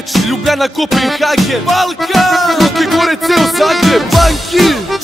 Beč, Ljubljana, Kopenhagen Balkan. Ruke gore ceo Zagreb Banki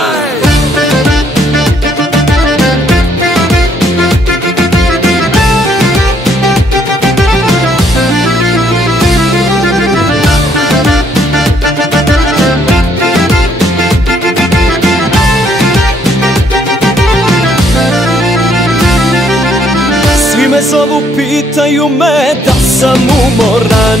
zovu, pitaju me da sam umoran.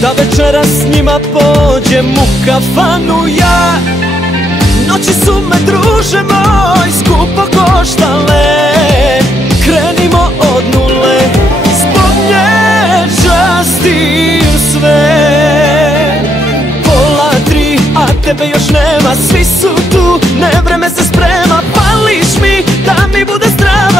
Da večera s njima pođem u kafanu ja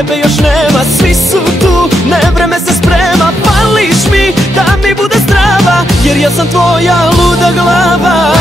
tebe još nema Svi su tu, ne se sprema. Pališ mi da mi bude strava Jer ja sam tvoja luda glava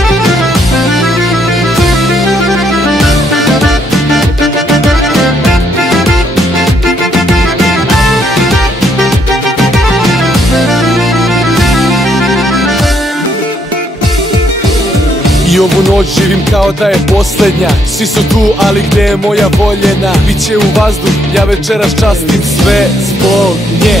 Ovu noć živim kao da je posljednja. Svi su tu, ali gdje je moja voljena? Biće u vazduh, ja večeras častim sve zbog nje.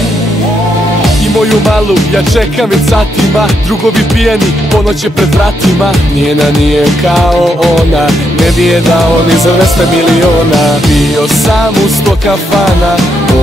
I moju malu, ja čekam već satima. Drugovi pijeni, ponoć je pred vratima. Njena nije kao ona Ne bi je dao ni za 200 miliona. Bio sam u sto kafana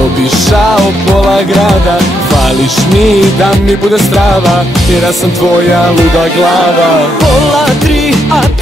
Obišao pola grada. Fališ mi da mi bude strava Jer ja sam tvoja luda glava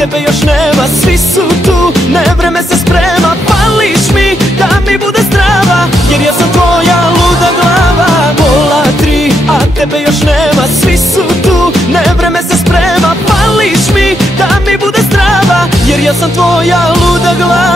tebe još nema Svi su tu, ne vreme se sprema. Pališ mi da mi bude strava Jer ja sam tvoja luda glava. Pola tri, a tebe još nema Svi su tu, ne vreme se sprema. Pališ mi da mi bude strava Jer ja sam tvoja luda glava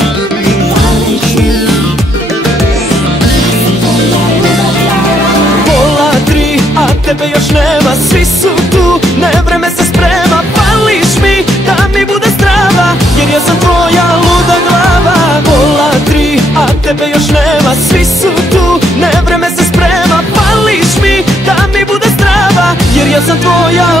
nema Svi su tu, ne vreme se sprema. Pališ mi da mi bude strava Jer ja sam tvoja luda glava. Pola tri, a tebe još nema. Svi su tu, ne vreme se sprema. Pališ mi da mi bude strava Jer ja sam tvoja